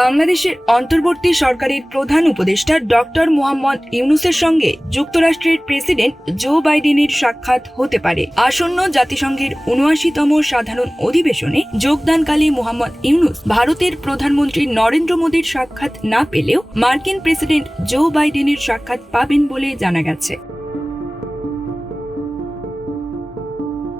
বাংলাদেশের অন্তর্বর্তী সরকারের প্রধান উপদেষ্টা ডক্টর মোহাম্মদ ইউনুসের সঙ্গে যুক্তরাষ্ট্রের প্রেসিডেন্ট জো বাইডেনের সাক্ষাৎ হতে পারে। আসন্ন জাতিসংঘের উনআশিতম সাধারণ অধিবেশনে যোগদানকালে মোহাম্মদ ইউনুস ভারতের প্রধানমন্ত্রী নরেন্দ্র মোদীর সাক্ষাৎ না পেলেও মার্কিন প্রেসিডেন্ট জো বাইডেনের সাক্ষাৎ পাবেন বলে জানা গেছে।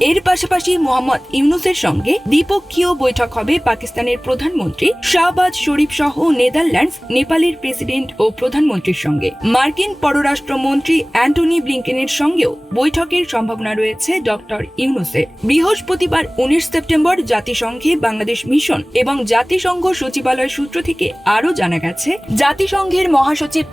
এর পাশাপাশি মোহাম্মদ ইউনুসের সঙ্গে দ্বিপক্ষীয় বৈঠক হবে পাকিস্তানের প্রধানমন্ত্রী শাহবাজ শরীফ সহ নেদারল্যান্ডস, নেপালের প্রেসিডেন্ট ও প্রধানমন্ত্রীর সঙ্গে। মার্কিন পররাষ্ট্রমন্ত্রী অ্যান্টনি ব্লিংকেনের সঙ্গেও বৈঠকের সম্ভাবনা রয়েছে ডক্টর ইউনুসের। বৃহস্পতিবার উনিশ সেপ্টেম্বর জাতিসংঘে বাংলাদেশ মিশন এবং জাতিসংঘ সচিবালয় সূত্র থেকে আরও জানা গেছে, জাতিসংঘের মহাসচিব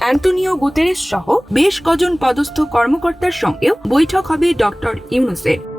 অ্যান্টনিও গুতেরেস সহ বেশ কজন পদস্থ কর্মকর্তার সঙ্গেও বৈঠক হবে ডক্টর ইউনুসের।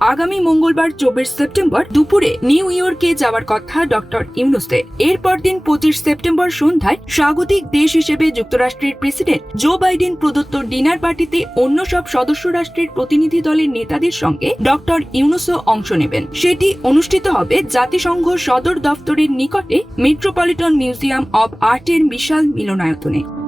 আগামী মঙ্গলবার চব্বিশ সেপ্টেম্বর দুপুরে নিউ ইয়র্কে যাওয়ার কথা ডক্টর ইউনুসের এরপর দিন পঁচিশ সেপ্টেম্বর সন্ধ্যায় স্বাগতিক দেশ হিসেবে যুক্তরাষ্ট্রের প্রেসিডেন্ট জো বাইডেন প্রদত্ত ডিনার পার্টিতে অন্য সব সদস্য রাষ্ট্রের প্রতিনিধি দলের নেতাদের সঙ্গে ডক্টর ইউনুসও অংশ নেবেন। সেটি অনুষ্ঠিত হবে জাতিসংঘ সদর দফতরের নিকটে মেট্রোপলিটন মিউজিয়াম অব আর্টের বিশাল মিলনায়তনে।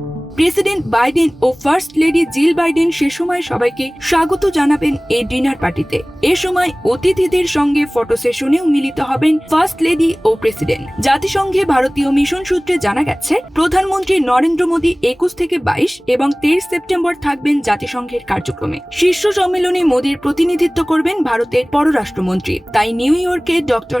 প্রেসিডেন্ট বাইডেন ও ফার্স্ট লেডি জিল বাইডেন সে সময় সবাইকে স্বাগত জানাবেন এই ডিনার পার্টিতে। এ সময় অতিথিদের সঙ্গে ফটো সেশনেও মিলিত হবেন ফার্স্ট লেডি ও প্রেসিডেন্ট। জাতিসংঘে ভারতীয় মিশন সূত্রে জানা গেছে, প্রধানমন্ত্রী নরেন্দ্র মোদী একুশ থেকে বাইশ এবং তেইশ সেপ্টেম্বর থাকবেন জাতিসংঘের কার্যক্রমে। শীর্ষ সম্মেলনে মোদীর প্রতিনিধিত্ব করবেন ভারতের পররাষ্ট্রমন্ত্রী। তাই নিউ ইয়র্কে ডক্টর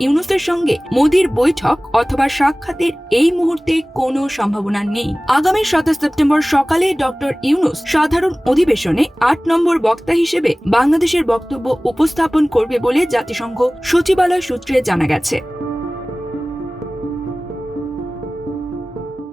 ইউনুসের সঙ্গে মোদীর বৈঠক অথবা সাক্ষাতের এই মুহূর্তে কোনো সম্ভাবনা নেই। আগামী সাতাশ সেপ্টেম্বর সকালে ডক্টর ইউনুস সাধারণ অধিবেশনে আট নম্বর বক্তা হিসেবে বাংলাদেশের বক্তব্য উপস্থাপন করবে বলে জাতিসংঘ সচিবালয় সূত্রে জানা গেছে।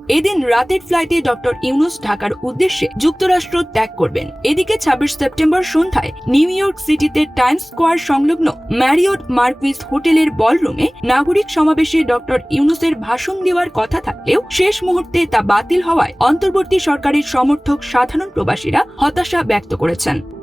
এদিন রাতের ফ্লাইটে ডক্টর ইউনুস ঢাকার উদ্দেশ্যে যুক্তরাষ্ট্র ত্যাগ করবেন। এদিকে ছাব্বিশ সেপ্টেম্বর সন্ধ্যায় নিউ ইয়র্ক সিটিতে টাইমস স্কোয়ার সংলগ্ন ম্যারিওট মার্কুইস হোটেলের বলরুমে নাগরিক সমাবেশে ডক্টর ইউনুসের ভাষণ দেওয়ার কথা থাকলেও শেষ মুহূর্তে তা বাতিল হওয়ায় অন্তর্বর্তী সরকারের সমর্থক সাধারণ প্রবাসীরা হতাশা ব্যক্ত করেছেন।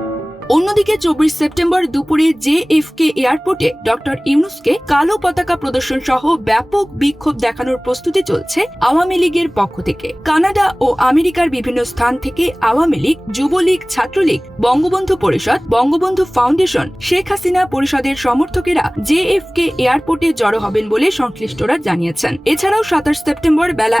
অন্যদিকে চব্বিশ সেপ্টেম্বর দুপুরে জেএফকে এয়ারপোর্টে ডক্টর ইউনুসকে কালো পতাকা প্রদর্শন সহ ব্যাপক বিক্ষোভ দেখানোর প্রস্তুতি চলছে আওয়ামী লীগের পক্ষ থেকে। কানাডা ও আমেরিকার বিভিন্ন স্থান থেকে আওয়ামী লীগ, যুবলীগ, ছাত্রলীগ, বঙ্গবন্ধু পরিষদ, বঙ্গবন্ধু ফাউন্ডেশন, শেখ হাসিনা পরিষদের সমর্থকেরা জেএফকে এয়ারপোর্টে জড়ো হবেন বলে সংশ্লিষ্টরা জানিয়েছেন। এছাড়াও সাতাশ সেপ্টেম্বর বেলা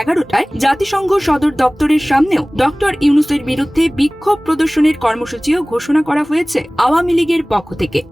এগারোটায় জাতিসংঘ সদর দপ্তরের সামনেও ডক্টর ইউনুসের বিরুদ্ধে বিক্ষোভ প্রদর্শনের কর্মসূচিও ঘোষণা করা হয়েছে আওয়ামী লীগের পক্ষ থেকে।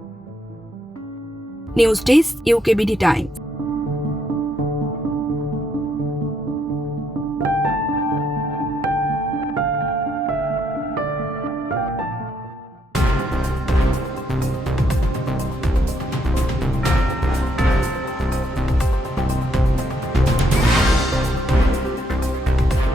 News desk UKBD Times.